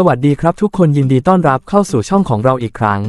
สวัสดีครับทุกคนยินดีต้อนรับเข้าสู่ช่องของเราอีกครั้ง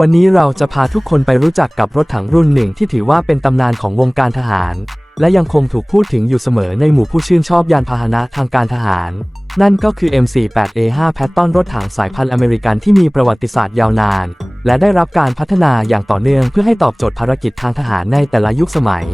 วันนี้เราจะพาทุกคนไปรู้จักกับรถถังรุ่นหนึ่งที่ถือว่าเป็นตำนานของวงการทหาร และยังคงถูกพูดถึงอยู่เสมอในหมู่ผู้ชื่นชอบยานพาหนะทางการทหาร นั่นก็คือ M48A5 แพตตอนรถถังสายพันธุ์อเมริกันที่มีประวัติศาสตร์ยาวนาน และได้รับการพัฒนาอย่างต่อเนื่องเพื่อให้ตอบโจทย์ภารกิจทางทหารในแต่ละยุคสมัย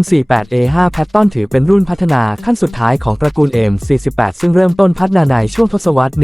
M48A5 แพตตอนถือเป็นรุ่นพัฒนาขั้นสุดท้ายของตระกูล M48 ซึ่งเริ่มต้นพัฒนาในช่วงทศวรรษ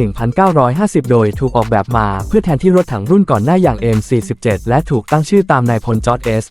1950 โดยถูกออกแบบมาเพื่อแทนที่รถถังรุ่นก่อนหน้าอย่าง M47 และถูกตั้งชื่อตามนายพลจอร์จเอส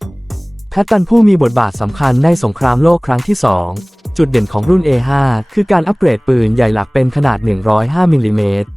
แพตตันผู้มีบทบาทสำคัญในสงครามโลกครั้งที่ 2 จุดเด่นของรุ่น A5 คือการอัปเกรดปืนใหญ่หลักเป็นขนาด 105มิลลิเมตร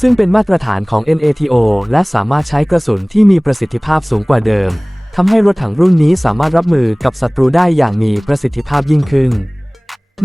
ซึ่งเป็นมาตรฐานของ NATO และสามารถใช้กระสุนที่มีประสิทธิภาพสูงกว่าเดิม ทำให้รถถังรุ่นนี้สามารถรับมือกับศัตรูได้อย่างมีประสิทธิภาพยิ่งขึ้น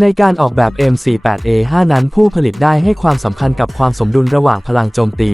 ในการออกแบบ M48A5 นั้นผู้ผลิตได้ให้ความสำคัญกับความสมดุลระหว่างพลังโจมตี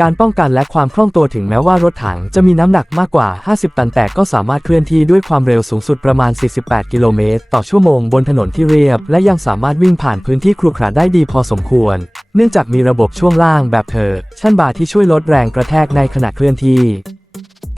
การป้องกันและความคล่องตัวถึงแม้ว่ารถถังจะมีน้ำหนักมากกว่า 50 ตันแต่ก็สามารถเคลื่อนที่ด้วยความเร็วสูงสุดประมาณ 48 กิโลเมตรต่อชั่วโมงบนถนนที่เรียบ และยังสามารถวิ่งผ่านพื้นที่ครุขระได้ดีพอสมควร เนื่องจากมีระบบช่วงล่างแบบเธอชั่นบาร์ที่ช่วยลดแรงกระแทกในขณะเคลื่อนที่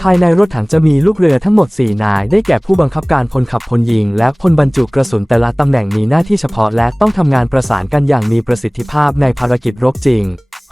ภายในรถถังจะมีลูกเรือทั้งหมด 4 นาย ได้แก่ผู้บังคับการพลขับพลยิง และพลบรรจุกระสุนแต่ละตำแหน่งมีหน้าที่เฉพาะและต้องทำงานประสานกันอย่างมีประสิทธิภาพในภารกิจรบจริง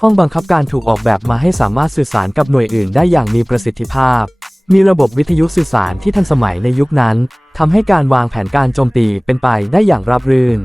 ห้องบังคับการถูกออกแบบมาให้สามารถสื่อสารกับหน่วยอื่นได้อย่างมีประสิทธิภาพ มีระบบวิทยุสื่อสารที่ทันสมัยในยุคนั้นทำให้การวางแผนการโจมตีเป็นไปได้อย่างราบรื่น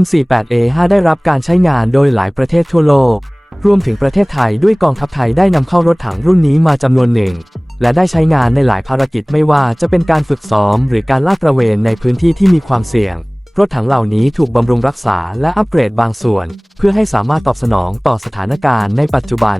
M48A5 ได้รับการใช้งานโดยหลายประเทศทั่วโลก รวมถึงประเทศไทยด้วยกองทัพไทยได้นำเข้ารถถังรุ่นนี้มาจำนวนหนึ่ง และได้ใช้งานในหลายภารกิจไม่ว่าจะเป็นการฝึกซ้อม หรือการลาดตระเวนในพื้นที่ที่มีความเสี่ยง รถถังเหล่านี้ถูกบำรุงรักษาและอัปเกรดบางส่วน เพื่อให้สามารถตอบสนองต่อสถานการณ์ในปัจจุบัน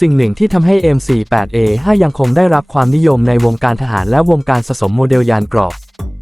สิ่งหนึ่งที่ทำให้ M48A5 ยังคงได้รับความนิยมในวงการทหารและวงการสะสมโมเดลยานเกราะ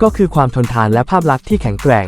ก็คือความทนทานและภาพลักษณ์ที่แข็งแกร่ง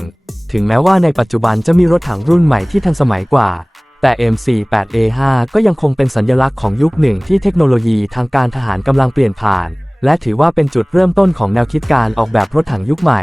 ถึงแม้ว่าในปัจจุบันจะมีรถถังรุ่นใหม่ที่ทันสมัยกว่า แต่ M48A5 ก็ยังคงเป็นสัญลักษณ์ของยุคหนึ่งที่เทคโนโลยีทางการทหารกำลังเปลี่ยนผ่าน และถือว่าเป็นจุดเริ่มต้นของแนวคิดการออกแบบรถถังยุคใหม่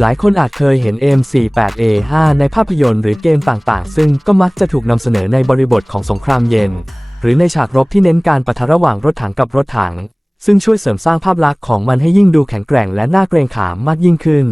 หลายคนอาจเคยเห็น M48A5 ในภาพยนตร์หรือเกมต่างๆ ซึ่งก็มักจะถูกนำเสนอในบริบทของสงครามเย็น หรือในฉากรบที่เน้นการปะทะระหว่างรถถังกับรถถัง ซึ่งช่วยเสริมสร้างภาพลักษณ์ของมันให้ยิ่งดูแข็งแกร่งและน่าเกรงขามมากยิ่งขึ้น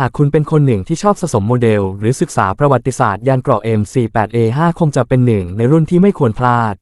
หากคุณเป็นคนหนึ่งที่ชอบสะสมโมเดล หรือศึกษาประวัติศาสตร์ยานเกราะ M48A5 คงจะเป็นหนึ่งในรุ่นที่ไม่ควรพลาด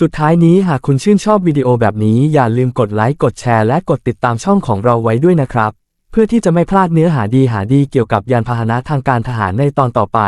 สุดท้ายนี้หากคุณชื่นชอบวิดีโอแบบนี้อย่าลืมกดไลค์ กดแชร์ และกดติดตามช่องของเราไว้ด้วยนะครับ เพื่อที่จะไม่พลาดเนื้อหาดีหาดีเกี่ยวกับยานพาหนะทางการทหารในตอนต่อไป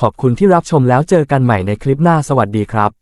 ขอบคุณที่รับชมแล้วเจอกันใหม่ในคลิปหน้าสวัสดีครับ